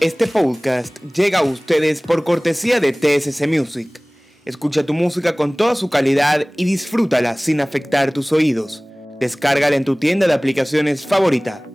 Este podcast llega a ustedes por cortesía de TSC Music. Escucha tu música con toda su calidad y disfrútala sin afectar tus oídos. Descárgala en tu tienda de aplicaciones favorita.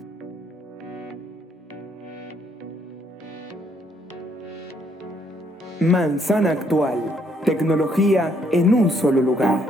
Manzana Actual. Tecnología en un solo lugar.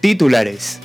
Titulares.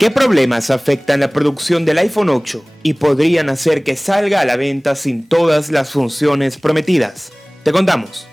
¿Qué problemas afectan la producción del iPhone 8 y podrían hacer que salga a la venta sin todas las funciones prometidas? Te contamos.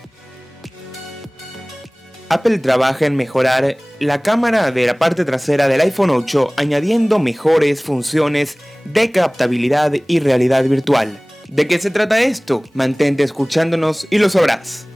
Apple trabaja en mejorar la cámara de la parte trasera del iPhone 8 añadiendo mejores funciones de captabilidad y realidad virtual. ¿De qué se trata esto? Mantente escuchándonos y lo sabrás.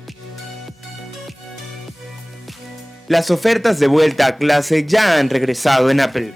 Las ofertas de vuelta a clase ya han regresado en Apple.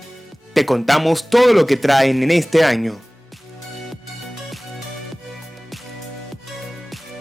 Te contamos todo lo que traen en este año.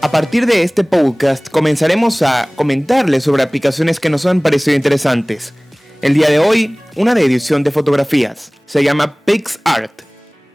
A partir de este podcast comenzaremos a comentarles sobre aplicaciones que nos han parecido interesantes. El día de hoy, una de edición de fotografías. Se llama PixArt.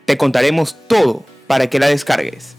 Te contaremos todo para que la descargues.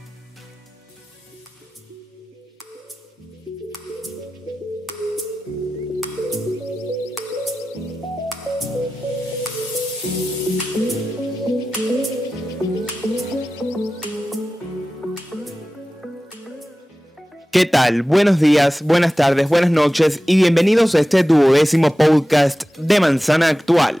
¿Qué tal? Buenos días, buenas tardes, buenas noches y bienvenidos a este duodécimo podcast de Manzana Actual.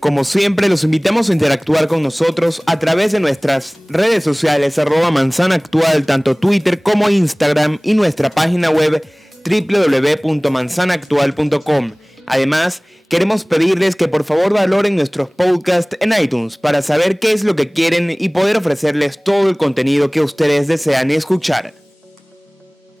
Como siempre, los invitamos a interactuar con nosotros a través de nuestras redes sociales arroba manzana actual, tanto Twitter como Instagram y nuestra página web www.manzanaactual.com. Además, queremos pedirles que por favor valoren nuestros podcasts en iTunes para saber qué es lo que quieren y poder ofrecerles todo el contenido que ustedes desean escuchar.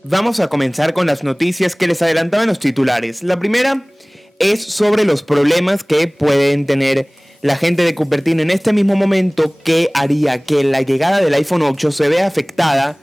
Vamos a comenzar con las noticias que les adelantaban los titulares. La primera es sobre los problemas que pueden tener la gente de Cupertino en este mismo momento que haría que la llegada del iPhone 8 se vea afectada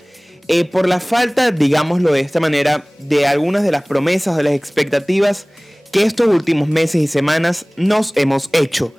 eh, por la falta, digámoslo de esta manera, de algunas de las promesas, de las expectativas que estos últimos meses y semanas nos hemos hecho.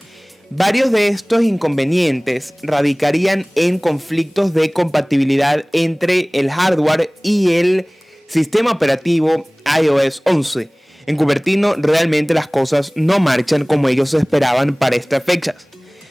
Varios de estos inconvenientes radicarían en conflictos de compatibilidad entre el hardware y el sistema operativo iOS 11. En Cupertino realmente las cosas no marchan como ellos esperaban para estas fechas.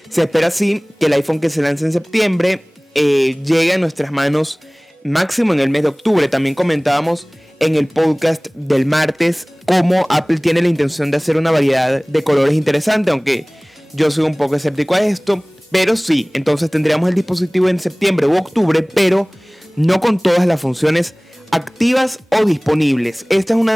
Se espera así que el iPhone que se lance en septiembre eh, llegue a nuestras manos máximo en el mes de octubre. También comentábamos en el podcast del martes cómo Apple tiene la intención de hacer una variedad de colores interesante, aunque yo soy un poco escéptico a esto, pero sí, entonces tendríamos el dispositivo en septiembre u octubre, pero no con todas las funciones activas o disponibles. Esta es una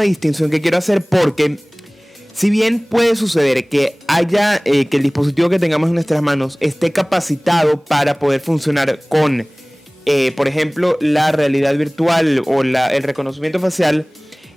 distinción que quiero hacer porque si bien puede suceder que haya eh, que el dispositivo que tengamos en nuestras manos esté capacitado para poder funcionar con, eh, por ejemplo, la realidad virtual o el reconocimiento facial,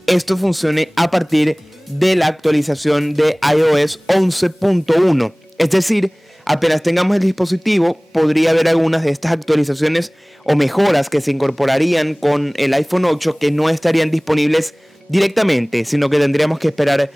esto funcione a partir de la actualización de iOS 11.1. Es decir, apenas tengamos el dispositivo, podría haber algunas de estas actualizaciones o mejoras que se incorporarían con el iPhone 8 que no estarían disponibles directamente, sino que tendríamos que esperar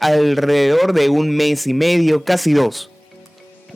alrededor de un mes y medio, casi dos.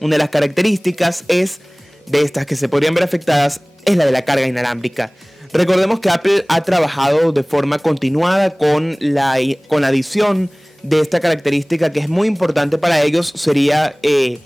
Una de las características es de estas que se podrían ver afectadas es la de la carga inalámbrica. Recordemos que Apple ha trabajado de forma continuada con la, con la adición de esta característica que es muy importante para ellos sería eh,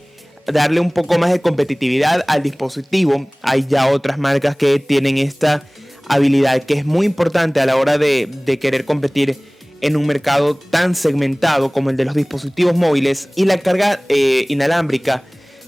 darle un poco más de competitividad al dispositivo. Hay ya otras marcas que tienen esta habilidad que es muy importante a la hora de, querer competir en un mercado tan segmentado como el de los dispositivos móviles y la carga eh, inalámbrica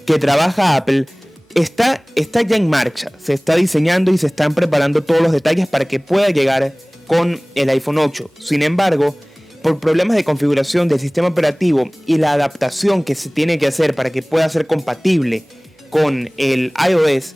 que trabaja Apple está, está ya en marcha, se está diseñando y se están preparando todos los detalles para que pueda llegar con el iPhone 8. Sin embargo, por problemas de configuración del sistema operativo y la adaptación que se tiene que hacer para que pueda ser compatible con el iOS,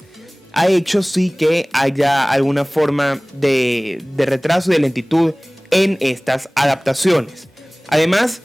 ha hecho sí que haya alguna forma de, retraso y de lentitud en estas adaptaciones. Además,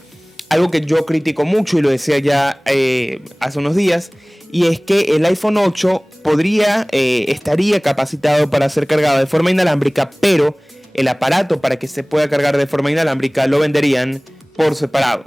algo que yo critico mucho y lo decía ya eh, hace unos días, y es que el iPhone 8 podría, eh, estaría capacitado para ser cargado de forma inalámbrica, pero el aparato para que se pueda cargar de forma inalámbrica lo venderían por separado.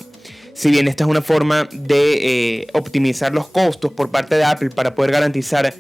Si bien esta es una forma de eh, optimizar los costos por parte de Apple para poder garantizar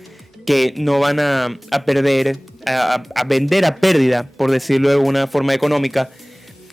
que no van a, perder, a, vender a pérdida, por decirlo de una forma económica,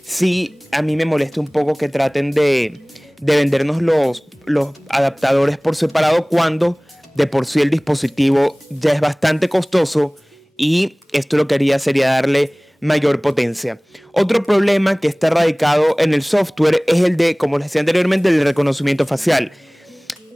sí a mí me molesta un poco que traten de, de vendernos los, los adaptadores por separado cuando de por sí el dispositivo ya es bastante costoso y esto lo que haría sería darle mayor potencia. Otro problema que está radicado en el software es el de, como les decía anteriormente, el reconocimiento facial.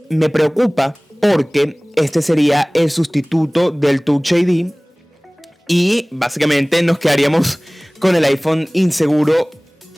Me preocupa porque este sería el sustituto del Touch ID y básicamente nos quedaríamos con el iPhone inseguro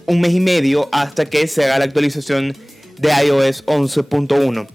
un mes y medio hasta que se haga la actualización de iOS 11.1.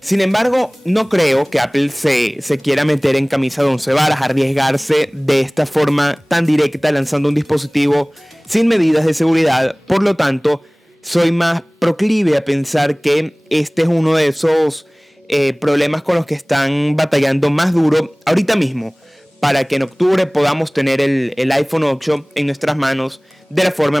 Sin embargo, no creo que Apple se, quiera meter en camisa de once varas, arriesgarse de esta forma tan directa lanzando un dispositivo sin medidas de seguridad. Por lo tanto, soy más proclive a pensar que este es uno de esos eh, problemas con los que están batallando más duro ahorita mismo para que en octubre podamos tener el, el iPhone 8 en nuestras manos de la forma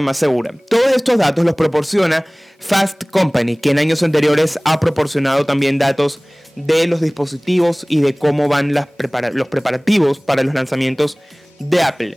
más segura. Todos estos datos los proporciona Fast Company, que en años anteriores ha proporcionado también datos de los dispositivos y de cómo van las los preparativos para los lanzamientos de Apple.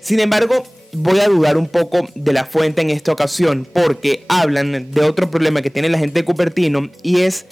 Sin embargo, voy a dudar un poco de la fuente en esta ocasión porque hablan de otro problema que tiene la gente de Cupertino y es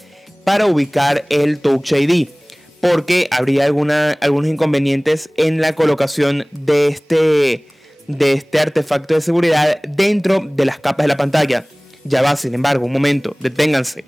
para ubicar el Touch ID porque habría alguna, algunos inconvenientes en la colocación de este de este artefacto de seguridad dentro de las capas de la pantalla. Ya va, sin embargo, un momento, deténganse.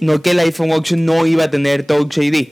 No que el iPhone 8 no iba a tener Touch ID.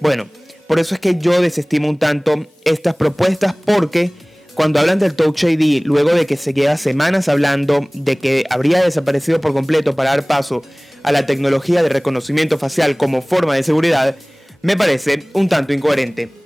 Bueno, por eso es que yo desestimo un tanto estas propuestas porque cuando hablan del Touch ID, luego de que se lleva semanas hablando de que habría desaparecido por completo para dar paso a la tecnología de reconocimiento facial como forma de seguridad, me parece un tanto incoherente.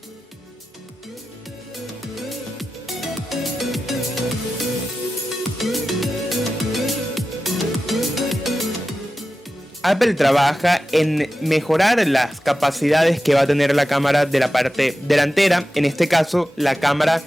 Apple trabaja en mejorar las capacidades que va a tener la cámara de la parte delantera, en este caso la cámara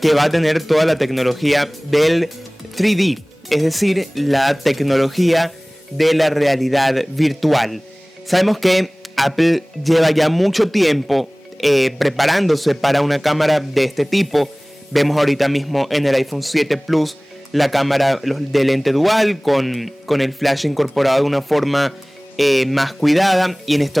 que va a tener toda la tecnología del 3D, es decir, la tecnología de la realidad virtual. Sabemos que Apple lleva ya mucho tiempo eh, preparándose para una cámara de este tipo. Vemos ahorita mismo en el iPhone 7 Plus la cámara de lente dual con, con el flash incorporado de una forma eh, más cuidada. Y en esta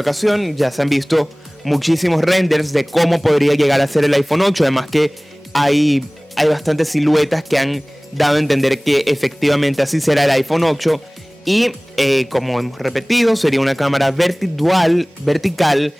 ocasión ya se han visto muchísimos renders de cómo podría llegar a ser el iPhone 8 además que hay, hay bastantes siluetas que han dado a entender que efectivamente así será el iPhone 8 y eh, como hemos repetido sería una cámara vertical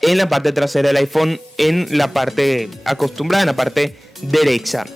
en la parte trasera del iPhone en la parte acostumbrada en la parte derecha.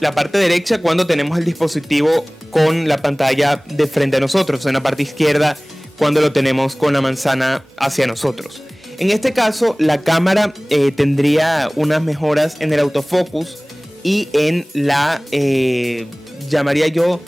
La parte derecha cuando tenemos el dispositivo con la pantalla de frente a nosotros. En la parte izquierda cuando lo tenemos con la manzana hacia nosotros. En este caso, la cámara eh, tendría unas mejoras en el autofocus y en la, eh, llamaría yo,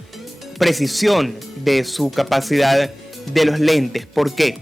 precisión de su capacidad de los lentes. ¿Por qué?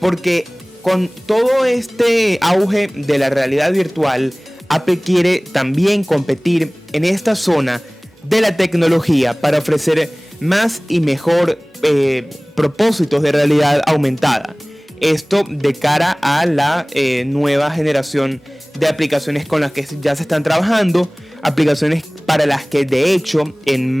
Porque con todo este auge de la realidad virtual, Apple quiere también competir en esta zona de la tecnología para ofrecer más y mejor eh, propósitos de realidad aumentada. Esto de cara a la eh, nueva generación de aplicaciones con las que ya se están trabajando, aplicaciones para las que de hecho en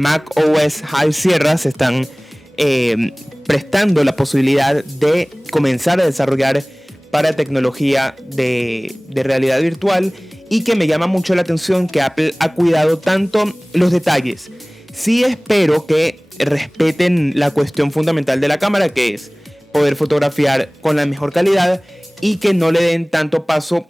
Mac OS High Sierra se están eh, prestando la posibilidad de comenzar a desarrollar para tecnología de, de realidad virtual y que me llama mucho la atención que Apple ha cuidado tanto los detalles. Sí espero que respeten la cuestión fundamental de la cámara, que es poder fotografiar con la mejor calidad y que no le den tanto paso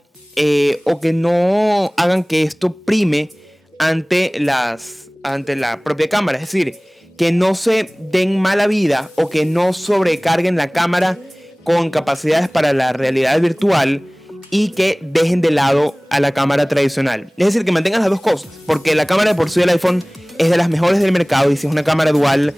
eh, o que no hagan que esto prime ante, las, ante la propia cámara. Es decir, que no se den mala vida o que no sobrecarguen la cámara con capacidades para la realidad virtual y que dejen de lado a la cámara tradicional. Es decir, que mantengan las dos cosas, porque la cámara de por sí del iPhone es de las mejores del mercado y si es una cámara dual,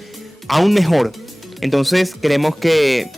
aún mejor. Entonces queremos que,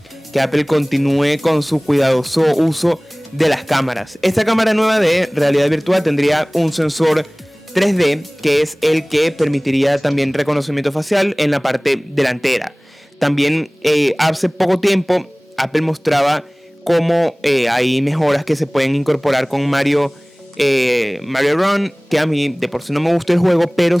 que Apple continúe con su cuidadoso uso de las cámaras. Esta cámara nueva de realidad virtual tendría un sensor 3D que es el que permitiría también reconocimiento facial en la parte delantera. También eh, hace poco tiempo Apple mostraba cómo eh, hay mejoras que se pueden incorporar con Mario, eh, Mario Run, que a mí de por sí no me gusta el juego, pero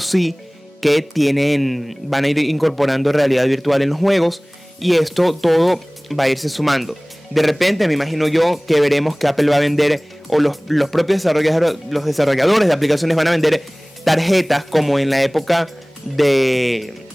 sí que tienen, van a ir incorporando realidad virtual en los juegos y esto todo va a irse sumando. De repente me imagino yo que veremos que Apple va a vender, o los, propios desarrolladores, los desarrolladores de aplicaciones van a vender tarjetas como en la época de,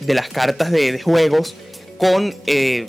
de las cartas de, juegos con, eh,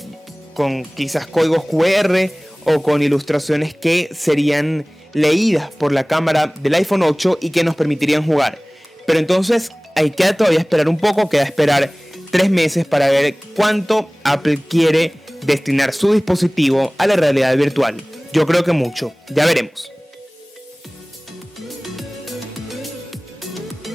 con quizás códigos QR o con ilustraciones que serían leídas por la cámara del iPhone 8 y que nos permitirían jugar. Pero entonces hay que todavía esperar un poco, queda esperar tres meses para ver cuánto Apple quiere destinar su dispositivo a la realidad virtual. Yo creo que mucho, ya veremos.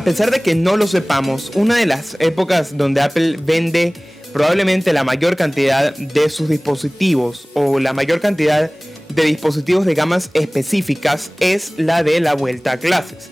A pesar de que no lo sepamos, una de las épocas donde Apple vende probablemente la mayor cantidad de sus dispositivos o la mayor cantidad de dispositivos de gamas específicas es la de la vuelta a clases.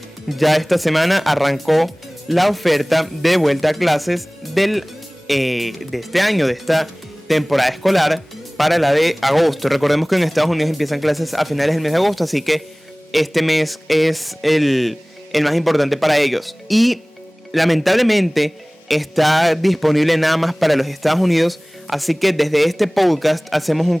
Ya esta semana arrancó la oferta de vuelta a clases del, eh, de este año, de esta temporada escolar para la de agosto. Recordemos que en Estados Unidos empiezan clases a finales del mes de agosto, así que este mes es el, el más importante para ellos. Y lamentablemente está disponible nada más para los Estados Unidos, así que desde este podcast hacemos un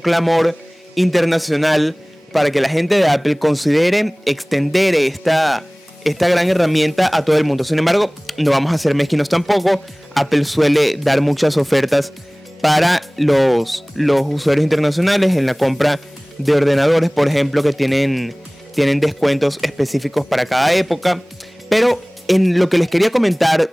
clamor internacional para que la gente de Apple considere extender esta, esta gran herramienta a todo el mundo. Sin embargo, no vamos a ser mezquinos tampoco. Apple suele dar muchas ofertas para los, los usuarios internacionales en la compra de ordenadores, por ejemplo, que tienen, tienen descuentos específicos para cada época. Pero en lo que les quería comentar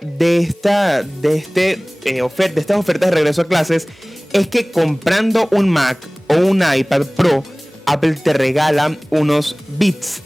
de, esta, de, este, eh, oferta, de estas ofertas de regreso a clases es que comprando un Mac o un iPad Pro, Apple te regala unos bits.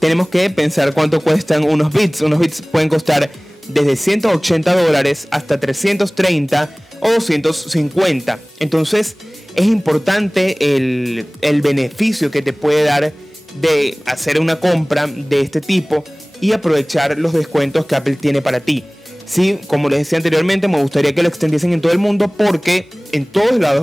Tenemos que pensar cuánto cuestan unos bits. Unos bits pueden costar desde 180 dólares hasta 330 o 250. Entonces es importante el, el beneficio que te puede dar de hacer una compra de este tipo y aprovechar los descuentos que Apple tiene para ti. Sí, como les decía anteriormente, me gustaría que lo extendiesen en todo el mundo porque en todos lados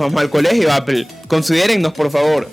vamos al colegio Apple. Considérennos, por favor.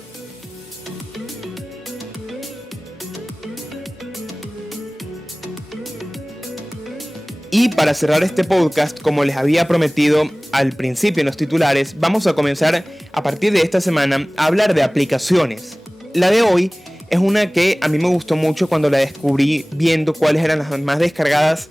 Y para cerrar este podcast, como les había prometido al principio en los titulares, vamos a comenzar a partir de esta semana a hablar de aplicaciones. La de hoy es una que a mí me gustó mucho cuando la descubrí viendo cuáles eran las más descargadas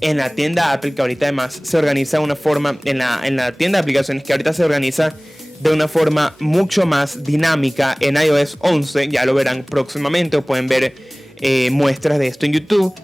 en la tienda Apple, que ahorita además se organiza de una forma, en la, en la tienda de aplicaciones, que ahorita se organiza de una forma mucho más dinámica en iOS 11, ya lo verán próximamente o pueden ver eh, muestras de esto en YouTube,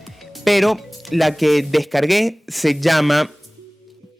pero la que descargué se llama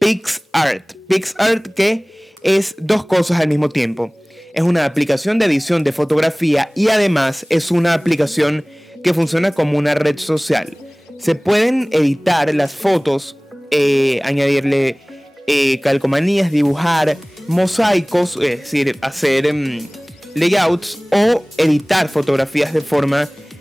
PixArt, PixArt que es dos cosas al mismo tiempo es una aplicación de edición de fotografía y además es una aplicación que funciona como una red social. Se pueden editar las fotos, eh, añadirle eh, calcomanías, dibujar mosaicos, es decir, hacer em, layouts o editar fotografías de forma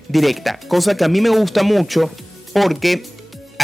directa. Cosa que a mí me gusta mucho porque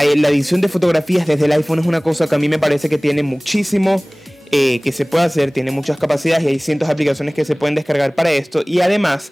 eh, la edición de fotografías desde el iPhone es una cosa que a mí me parece que tiene muchísimo eh, que se puede hacer, tiene muchas capacidades y hay cientos de aplicaciones que se pueden descargar para esto. Y además,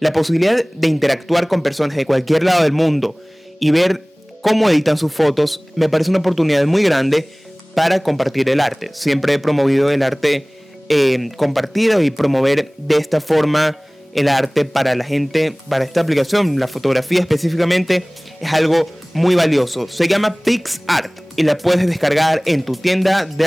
la posibilidad de interactuar con personas de cualquier lado del mundo y ver cómo editan sus fotos me parece una oportunidad muy grande para compartir el arte. Siempre he promovido el arte eh, compartido y promover de esta forma el arte para la gente, para esta aplicación, la fotografía específicamente, es algo muy valioso. Se llama PixArt y la puedes descargar en tu tienda de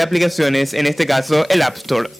aplicaciones, en este caso el App Store.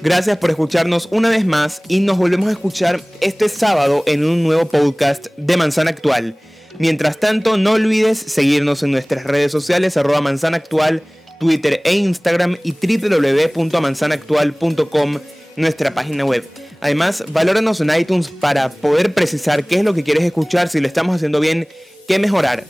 Gracias por escucharnos una vez más y nos volvemos a escuchar este sábado en un nuevo podcast de Manzana Actual. Mientras tanto, no olvides seguirnos en nuestras redes sociales arroba manzana actual Twitter e Instagram y www.manzanactual.com nuestra página web. Además, valóranos en iTunes para poder precisar qué es lo que quieres escuchar, si lo estamos haciendo bien, qué mejorar.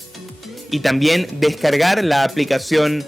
Y también descargar la aplicación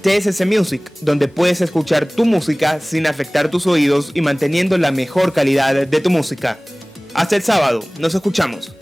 TSS Music, donde puedes escuchar tu música sin afectar tus oídos y manteniendo la mejor calidad de tu música. Hasta el sábado, nos escuchamos.